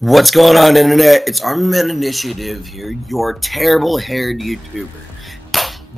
What's going on, internet? It's Armament Initiative here, your terrible haired YouTuber.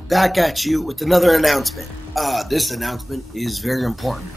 Back at you with another announcement. Uh, this announcement is very important.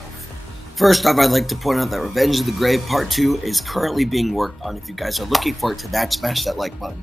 First off, I'd like to point out that Revenge of the Grave Part 2 is currently being worked on. If you guys are looking forward to that, smash that like button.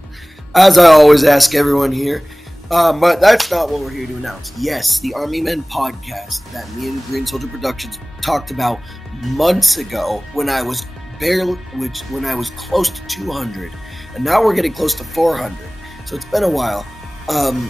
As I always ask everyone here, um, but that's not what we're here to announce. Yes, the Army Men podcast that me and Green Soldier Productions talked about months ago when I was barely, which when I was close to 200, and now we're getting close to 400. So it's been a while. Um,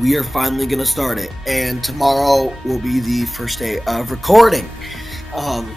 we are finally gonna start it, and tomorrow will be the first day of recording. Um,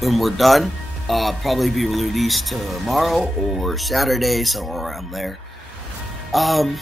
when we're done, uh, probably be released tomorrow or Saturday, somewhere around there. Um,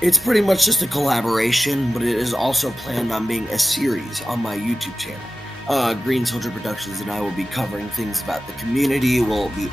it's pretty much just a collaboration, but it is also planned on being a series on my YouTube channel. Uh, Green Soldier Productions and I will be covering things about the community. We'll be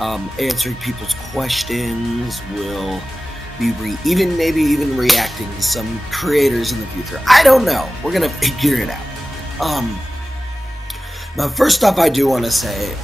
um, answering people's questions. We'll be re- even maybe even reacting to some creators in the future. I don't know. We're gonna figure it out. Um, but first off, I do want to say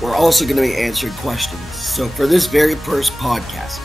we're also going to be answering questions. So for this very first podcast,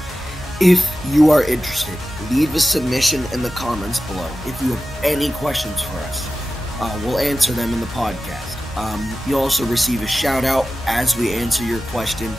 if you are interested, leave a submission in the comments below. If you have any questions for us, uh, we'll answer them in the podcast. Um, you'll also receive a shout out as we answer your question,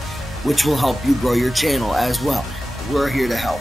which will help you grow your channel as well. We're here to help.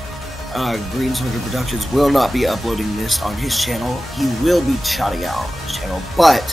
Uh, Green Soldier Productions will not be uploading this on his channel. He will be shouting out on his channel, but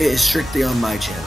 it is strictly on my channel.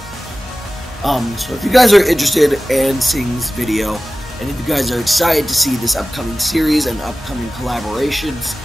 Um, so if you guys are interested in seeing this video, and if you guys are excited to see this upcoming series and upcoming collaborations,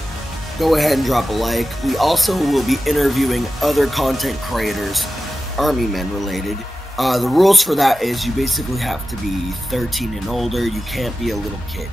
go ahead and drop a like. We also will be interviewing other content creators, Army men related. Uh, the rules for that is you basically have to be 13 and older. You can't be a little kid.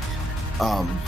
Um,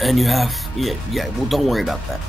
and you have, yeah, yeah, well, don't worry about that.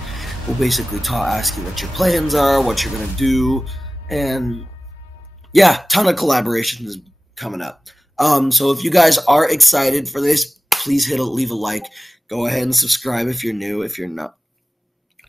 We'll basically ta- ask you what your plans are, what you're going to do, and yeah, ton of collaborations coming up. Um, so if you guys are excited for this, please hit a leave a like. Go ahead and subscribe if you're new. If you're not,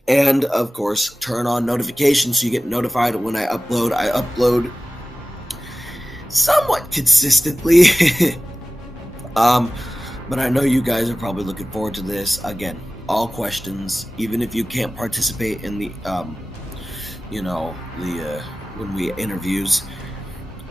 and of course, turn on notifications so you get notified when I upload. I upload somewhat consistently. um, but I know you guys are probably looking forward to this. Again, all questions, even if you can't participate in the, um, you know, the uh, when we interviews,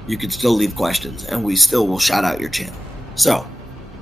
you can still leave questions, and we still will shout out your channel. So,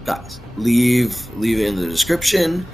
guys, leave leave it in the description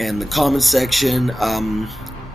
and the comment section. Um,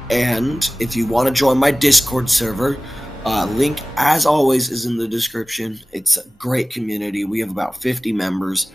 and if you want to join my Discord server, uh, link as always is in the description. It's a great community. We have about 50 members,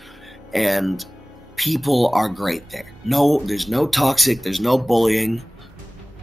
and people are great there. No, there's no toxic. There's no bullying.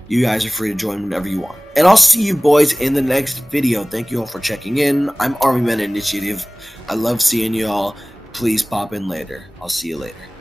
You guys are free to join whenever you want. And I'll see you boys in the next video. Thank you all for checking in. I'm Army Men Initiative. I love seeing you all. Please pop in later. I'll see you later.